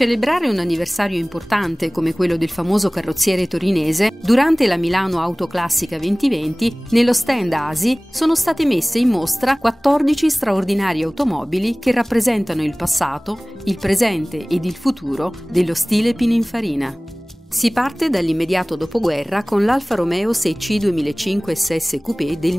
Celebrare un anniversario importante come quello del famoso carrozziere torinese, durante la Milano Autoclassica 2020, nello stand ASI sono state messe in mostra 14 straordinarie automobili che rappresentano il passato, il presente ed il futuro dello stile Pininfarina. Si parte dall'immediato dopoguerra con l'Alfa Romeo 6C 2005 SS Coupé del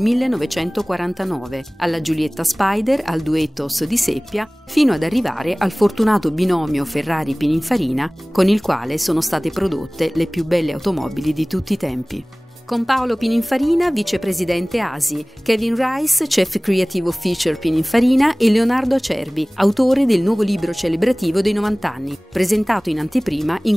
1949, alla Giulietta Spider, al Duetos di Seppia, fino ad arrivare al fortunato binomio Ferrari-Pininfarina con il quale sono state prodotte le più belle automobili di tutti i tempi con Paolo Pininfarina, vicepresidente ASI, Kevin Rice, chef creative officer Pininfarina e Leonardo Acerbi, autore del nuovo libro celebrativo dei 90 anni, presentato in anteprima in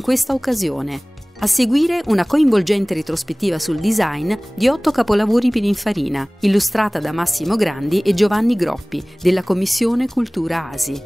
questa occasione. A seguire una coinvolgente retrospettiva sul design di otto capolavori Pininfarina, illustrata da Massimo Grandi e Giovanni Groppi, della Commissione Cultura ASI.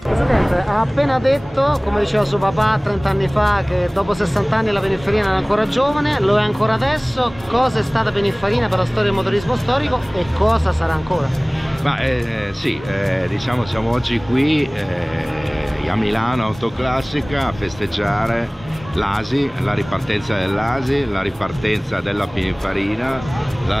Presidente, ha appena detto, come diceva suo papà 30 anni fa, che dopo 60 anni la Pininfarina era ancora giovane, lo è ancora adesso. Cosa è stata Pininfarina per la storia del motorismo storico e cosa sarà ancora? Ma eh, sì, eh, diciamo siamo oggi qui eh, a Milano Autoclassica a festeggiare l'ASI, la ripartenza dell'ASI, la ripartenza della Pininfarina, la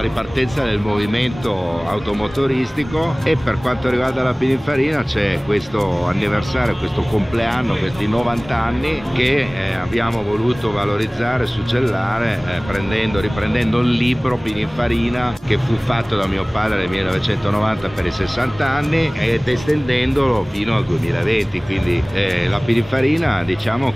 ripartenza del movimento automotoristico e per quanto riguarda la Pininfarina c'è questo anniversario, questo compleanno, questi 90 anni che eh, abbiamo voluto valorizzare, suggellare eh, prendendo, riprendendo il libro Pininfarina che fu fatto da mio padre nel 1990 per i 60 anni ed estendendolo fino al 2020, quindi eh, la Pininfarina diciamo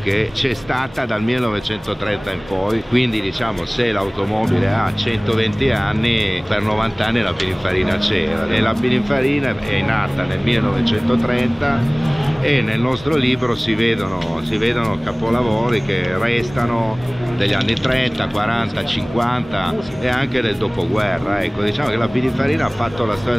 che c'è stata dal 1930 in poi, quindi diciamo se l'automobile ha 120 anni, per 90 anni la Pininfarina c'era. E la Pininfarina è nata nel 1930 e nel nostro libro si vedono, si vedono capolavori che restano degli anni 30, 40, 50 e anche del dopoguerra. Ecco, diciamo che la Pininfarina ha fatto la storia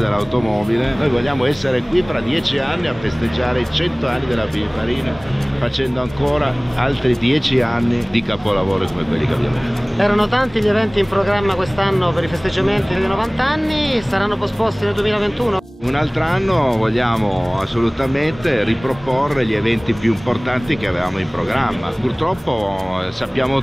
dell'automobile, noi vogliamo essere qui fra dieci anni a festeggiare i 100 anni della Pininfarina facendo ancora altri dieci anni di capolavoro come quelli che abbiamo fatto. Erano tanti gli eventi in programma quest'anno per i festeggiamenti dei 90 anni, saranno posposti nel 2021? Un altro anno vogliamo assolutamente riproporre gli eventi più importanti che avevamo in programma. Purtroppo eh, sappiamo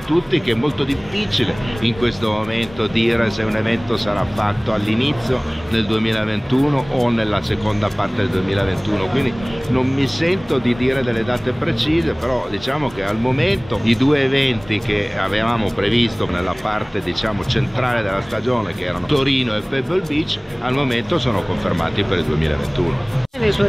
tutti che è molto difficile in questo momento dire se un evento sarà fatto all'inizio del 2021 o nella seconda parte del 2021, quindi non mi sento di dire delle date precise, però diciamo che al momento i due eventi che avevamo previsto nella parte diciamo centrale della stagione che erano Torino e Pebble Beach al momento sono confermati per il 2021. Nei suoi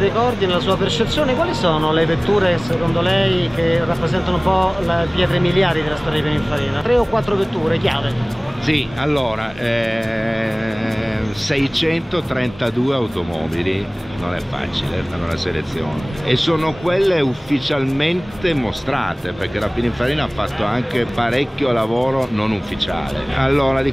ricordi, nella sua percezione, quali sono le vetture secondo lei che rappresentano un po' le pietre miliari della storia di Pininfarina? Tre o quattro vetture chiave? Sì, allora, eh, 632 automobili. Non è facile fare una selezione. E sono quelle ufficialmente mostrate perché la Pininfarina ha fatto anche parecchio lavoro non ufficiale. Allora di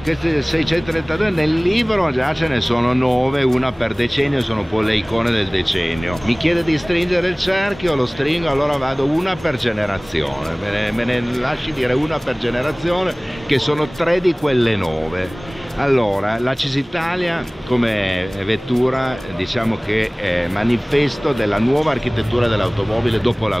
queste 632 nel libro già ce ne sono 9 una per decennio sono poi le icone del decennio. Mi chiede di stringere il cerchio lo stringo allora vado una per generazione. Me ne, me ne lasci dire una per generazione che sono tre di quelle 9 allora, la Cisitalia come vettura diciamo che è manifesto della nuova architettura dell'automobile dopo la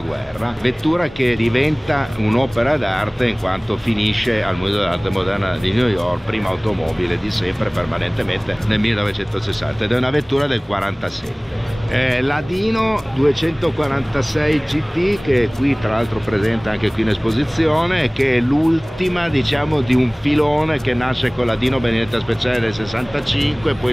guerra, vettura che diventa un'opera d'arte in quanto finisce al Museo d'Arte Moderna di New York, prima automobile di sempre permanentemente nel 1960 ed è una vettura del 47 eh, Ladino 246 GT che qui tra l'altro presente anche qui in esposizione che è l'ultima diciamo di un filone che nasce con Ladino Benedetta Speciale del 65 poi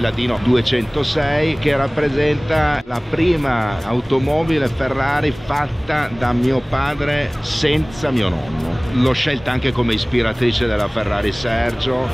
Ladino 206 che rappresenta la prima automobile Ferrari fatta da mio padre senza mio nonno. L'ho scelta anche come ispiratrice della Ferrari Sergio.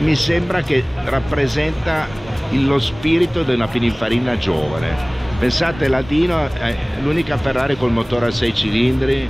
Mi sembra che rappresenta lo spirito di una Pininfarina giovane. Pensate, Latino è l'unica Ferrari col motore a 6 cilindri,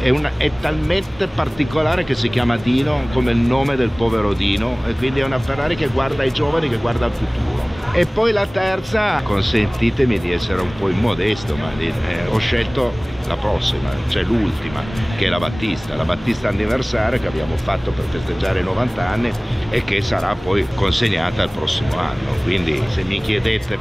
è, una, è, talmente particolare che si chiama Dino come il nome del povero Dino e quindi è una Ferrari che guarda ai giovani, che guarda al futuro. E poi la terza, consentitemi di essere un po' immodesto, ma eh, ho scelto la prossima, cioè l'ultima, che è la Battista, la Battista anniversario che abbiamo fatto per festeggiare i 90 anni e che sarà poi consegnata il prossimo anno. Quindi se mi chiedete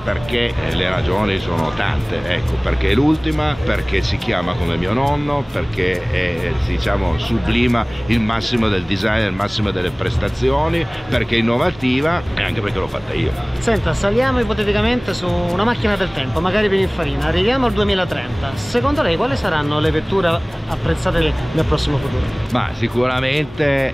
perché, eh, le ragioni sono tante, ecco, perché è l'ultima, perché si chiama come mio nonno, perché è, diciamo, sublima il massimo del design, il massimo delle prestazioni, perché è innovativa e anche perché l'ho fatta io. Senta, saliamo ipoteticamente su una macchina del tempo, magari Pininfarina, arriviamo al 2030. Secondo lei quali saranno le vetture apprezzate nel prossimo futuro? Ma sicuramente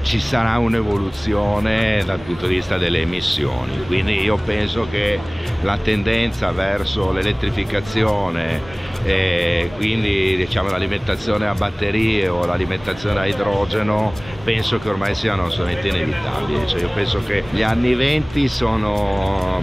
ci sarà un'evoluzione dal punto di vista delle emissioni, quindi io penso che la tendenza verso l'elettrificazione e quindi diciamo, l'alimentazione a batterie o l'alimentazione a idrogeno penso che ormai siano assolutamente inevitabili, cioè io penso che gli anni 20 sono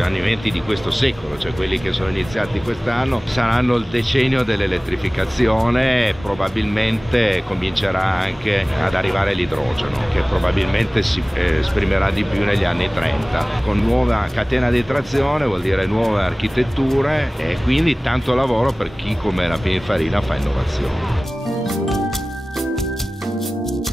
anni 20 di questo secolo, cioè quelli che sono iniziati quest'anno, saranno il decennio dell'elettrificazione e probabilmente comincerà anche ad arrivare l'idrogeno che probabilmente si eh, esprimerà di più negli anni 30 con nuova catena di trazione vuol dire nuove architetture e quindi tanto lavoro per chi come la Pininfarina fa innovazione.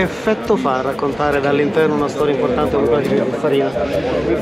Effetto fa raccontare dall'interno una storia importante come quella di Farina?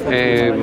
Eh,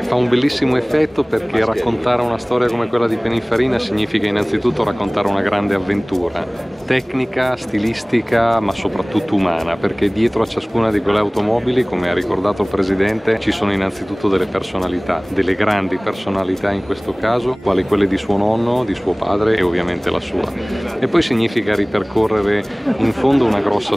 fa un bellissimo effetto perché raccontare una storia come quella di Pininfarina significa innanzitutto raccontare una grande avventura, tecnica, stilistica, ma soprattutto umana, perché dietro a ciascuna di quelle automobili, come ha ricordato il Presidente, ci sono innanzitutto delle personalità, delle grandi personalità in questo caso, quali quelle di suo nonno, di suo padre e ovviamente la sua. E poi significa ripercorrere in fondo una grossa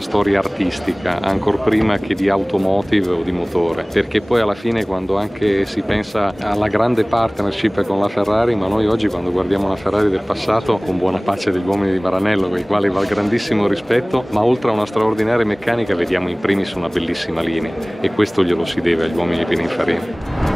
storia storia artistica, ancora prima che di automotive o di motore, perché poi alla fine quando anche si pensa alla grande partnership con la Ferrari, ma noi oggi quando guardiamo la Ferrari del passato, con buona pace degli uomini di Maranello, con i quali va grandissimo rispetto, ma oltre a una straordinaria meccanica vediamo in primis una bellissima linea e questo glielo si deve agli uomini di Pininfarina.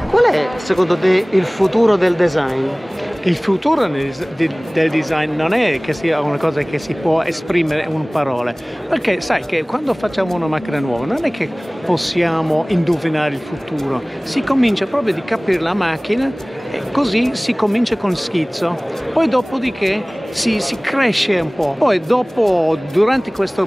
Qual è secondo te il futuro del design? Il futuro del design non è che sia una cosa che si può esprimere in parole, perché sai che quando facciamo una macchina nuova non è che possiamo indovinare il futuro, si comincia proprio di capire la macchina e così si comincia con schizzo, poi dopodiché si, si, cresce un po'. Poi dopo, durante questo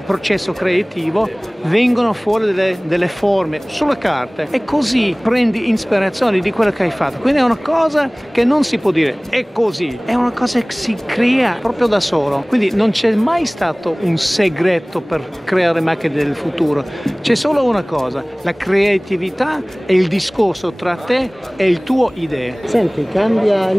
processo creativo, vengono fuori delle, delle, forme sulla carta e così prendi ispirazione di quello che hai fatto. Quindi è una cosa che non si può dire è così, è una cosa che si crea proprio da solo. Quindi non c'è mai stato un segreto per creare macchine del futuro. C'è solo una cosa, la creatività e il discorso tra te e il tuo idea. Senti, cambia il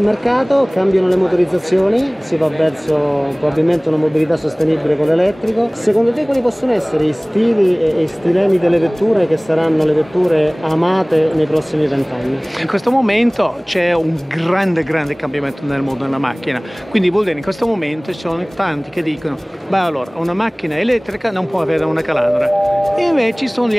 mercato, cambiano le motorizzazioni, si va verso probabilmente una mobilità sostenibile con l'elettrico. Secondo te quali possono essere i stili e i stilemi delle vetture che saranno le vetture amate nei prossimi vent'anni? In questo momento c'è un grande grande cambiamento nel mondo della macchina, quindi vuol dire in questo momento ci sono tanti che dicono beh allora una macchina elettrica non può avere una calandra e invece ci sono gli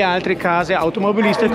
altri casi automobilistici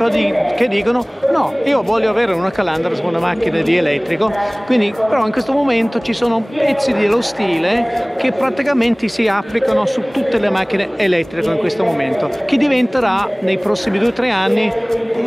che dicono no io voglio avere una calandra su una macchina di elettrico quindi però in questo momento ci sono pezzi dello stile che praticamente si applicano su tutte le macchine elettriche in questo momento che diventerà nei prossimi due o tre anni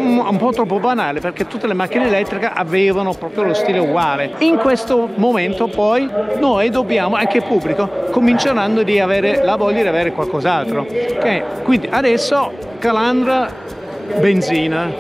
un po' troppo banale perché tutte le macchine elettriche avevano proprio lo stile uguale. In questo momento poi noi dobbiamo, anche il pubblico, cominceranno ad avere la voglia di avere qualcos'altro. Okay? Quindi adesso calandra benzina,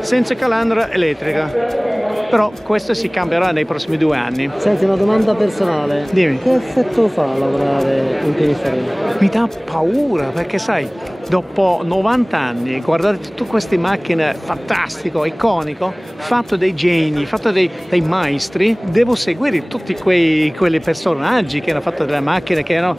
senza calandra elettrica però questo si cambierà nei prossimi due anni. Senti, una domanda personale. Dimmi. Che effetto fa lavorare in Pininfarina? Mi dà paura perché sai, dopo 90 anni guardate tutte queste macchine fantastico, iconico, fatto dei geni, fatto dei, dei maestri, devo seguire tutti quei, quei personaggi che hanno fatto delle macchine che erano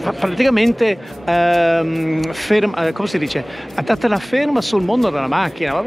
praticamente ehm, ferma, eh, come si dice, datela ferma sul mondo della macchina,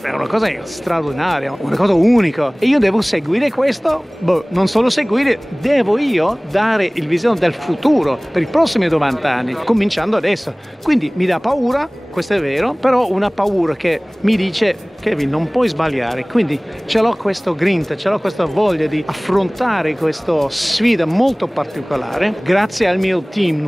è una cosa straordinaria, una cosa unica. E io devo seguire questo, boh, non solo seguire, devo io dare il visione del futuro per i prossimi 90 anni, cominciando adesso, quindi mi dà paura, questo è vero, però una paura che mi dice Kevin non puoi sbagliare, quindi ce l'ho questo grinta, ce l'ho questa voglia di affrontare questa sfida molto particolare grazie al mio team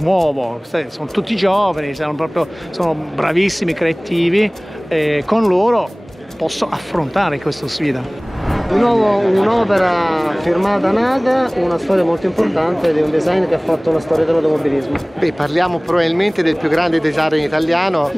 nuovo, sono tutti giovani, sono, proprio, sono bravissimi, creativi e con loro posso affrontare questa sfida. Di nuovo un'opera firmata Nada, una storia molto importante di un design che ha fatto la storia dell'automobilismo. Beh, parliamo probabilmente del più grande designer italiano,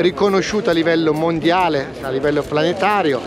riconosciuto a livello mondiale, a livello planetario.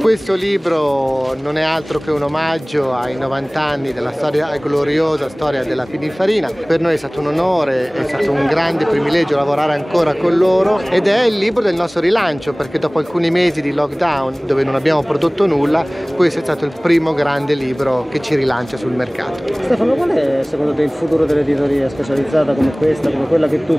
Questo libro non è altro che un omaggio ai 90 anni della storia gloriosa storia della Pininfarina. Per noi è stato un onore, è stato un grande privilegio lavorare ancora con loro ed è il libro del nostro rilancio perché dopo alcuni mesi di lockdown dove non abbiamo prodotto nulla questo è stato il primo grande libro che ci rilancia sul mercato. Stefano, qual è secondo te il futuro dell'editoria specializzata come questa, come quella che tu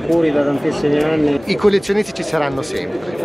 curi da tantissimi anni? I collezionisti ci saranno sempre,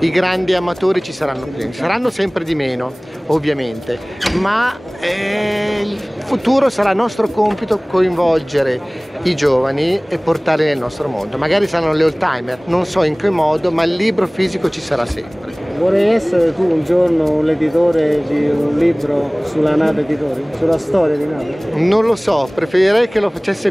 i grandi amatori ci saranno sempre, saranno sempre di meno ovviamente, ma eh, il futuro sarà nostro compito coinvolgere i giovani e portarli nel nostro mondo. Magari saranno le old timer, non so in che modo, ma il libro fisico ci sarà sempre. Vorrei essere tu un giorno l'editore di un libro sulla nave Editori, sulla storia di nave? Non lo so, preferirei che lo facesse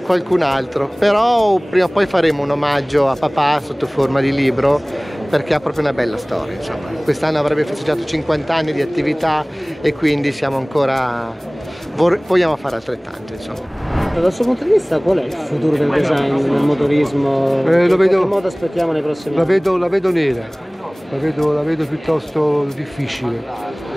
qualcun altro, però prima o poi faremo un omaggio a papà sotto forma di libro perché ha proprio una bella storia. Insomma. Quest'anno avrebbe festeggiato 50 anni di attività e quindi siamo ancora vogliamo fare altrettanto. Insomma. Dal suo punto di vista qual è il futuro del design, del motorismo? Eh, lo vedo, che modo aspettiamo nei prossimi la anni? Vedo, la vedo nera la vedo, la vedo piuttosto difficile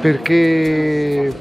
perché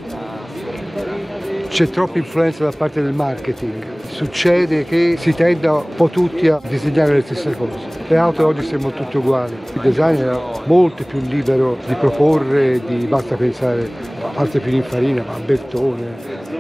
c'è troppa influenza da parte del marketing. Succede che si tenda un po' tutti a disegnare le stesse cose. Le auto oggi sembrano tutte uguali. Il design era molto più libero di proporre, di basta pensare a parte Pininfarina, ma a Bertone,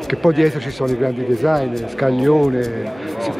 che poi dietro ci sono i grandi designer, Scaglione,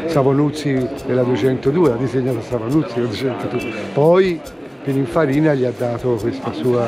Savanuzzi della 202, ha disegnato Savanuzzi della 202. Poi Pininfarina gli ha dato questa sua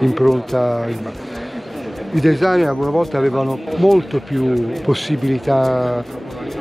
impronta. I designer una volta avevano molto più possibilità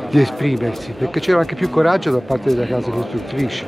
di esprimersi, perché c'era anche più coraggio da parte delle case costruttrici.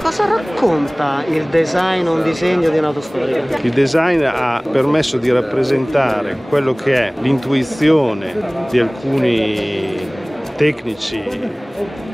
Cosa racconta il design o un disegno di un'auto storica? Il design ha permesso di rappresentare quello che è l'intuizione di alcuni tecnici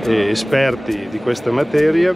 esperti di questa materia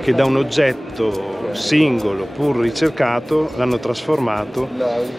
che da un oggetto singolo pur ricercato l'hanno trasformato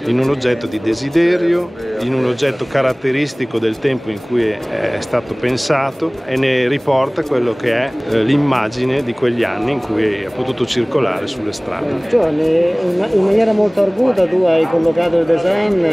in un oggetto di desiderio, in un oggetto caratteristico del tempo in cui è stato pensato e ne riporta quello che è eh, l'immagine di quegli anni in cui ha potuto circolare sulle strade. Giovanni, in maniera molto arguta tu hai collocato il design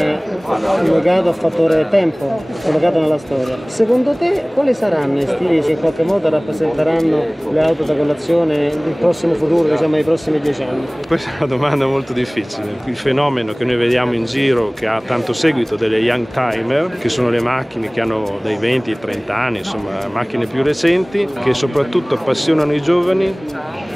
collocato a fattore tempo, collocato nella storia. Secondo te quali saranno i stili che in qualche modo rappresenteranno le auto da colazione il prossimo futuro, diciamo nei prossimi dieci anni? Questa è una domanda molto difficile. Il fenomeno che noi vediamo in giro, che ha tanto seguito delle young timer, che sono le macchine che hanno dai 20 ai 30 anni, insomma macchine più recenti, che soprattutto appassionano i giovani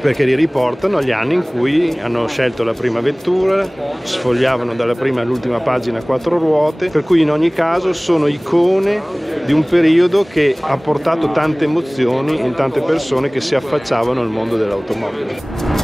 perché li riportano agli anni in cui hanno scelto la prima vettura, sfogliavano dalla prima all'ultima pagina quattro ruote, per cui in ogni caso sono icone di un periodo che ha portato tante emozioni in tante persone che si affacciavano al mondo dell'automobile.